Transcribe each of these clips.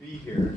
be here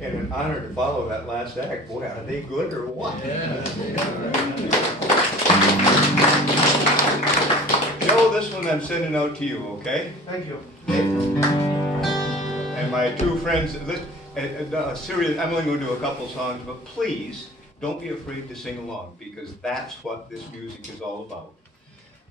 and an honor to follow that last act. Boy, are they good or what? Yeah. Joe, this one I'm sending out to you, okay? Thank you. And my two friends, listen, uh, uh, serious, I'm only going to do a couple songs, but please don't be afraid to sing along because that's what this music is all about.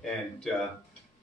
And uh,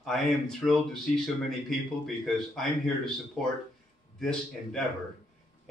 I am thrilled to see so many people because I'm here to support this endeavor.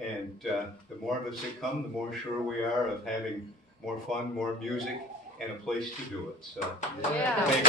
And uh, the more of us that come, the more sure we are of having more fun, more music, and a place to do it. So, Yeah. thank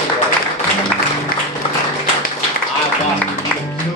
you.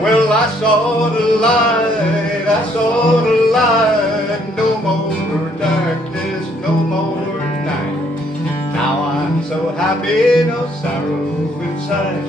Well, I saw the light, I saw the light. No more darkness, no more night. Now I'm so happy, no sorrow inside.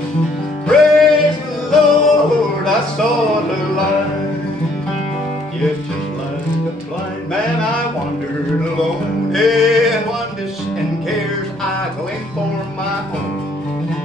Praise the Lord, I saw the light. Yes, just like a blind man, I wandered alone.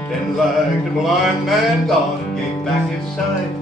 Then like the blind man, God gave back his sight.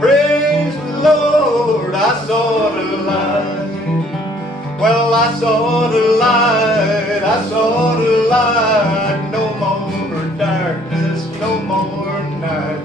Praise the Lord, I saw the light. Well, I saw the light, I saw the light. No more darkness, no more night.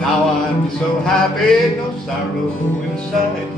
Now I'm so happy, no sorrow inside.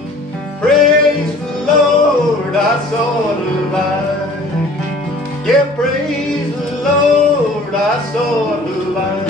Praise the Lord, I saw the light. I saw much.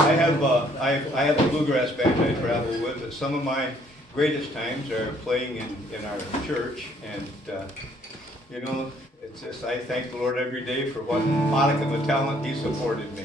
I have, uh, I have, I have a bluegrass band I travel with. and Some of my greatest times are playing in, in our church. And, uh, you know, it's just, I thank the Lord every day for what modicum of talent He supported me.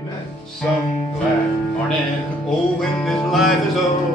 Amen. Some glad morning, oh, when this life is over,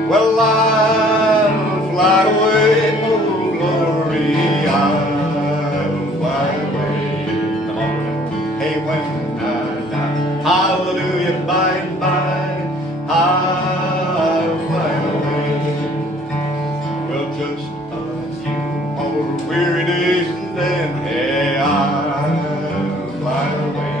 weary days and then, hey, I'll fly away.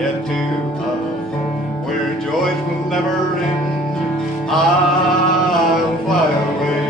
Yet to a home where joys will never end, I'll fly away.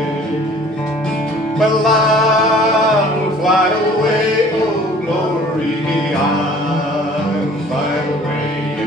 Well, I'll fly away, oh glory, I'll fly away.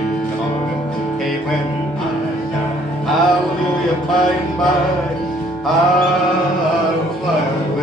Hey, when I die, hallelujah, by and by, I'll fly away.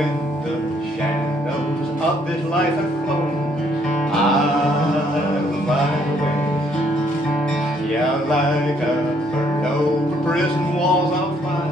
When the shadows of this life have flown, I'll fly away. Yeah, like a bird over prison walls, I'll fly.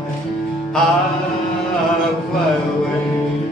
I'll fly away.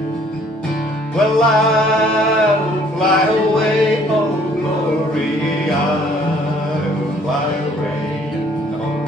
Well, I'll fly away, oh glory, I'll fly away. On.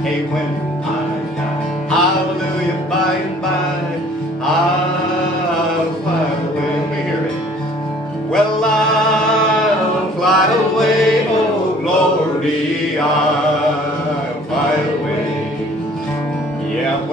Hey, when fly away. Yeah, I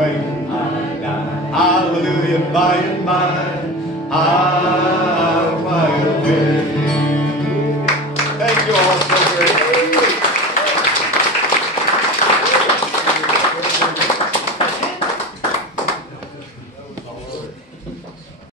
hallelujah, by and by, I'll fly away.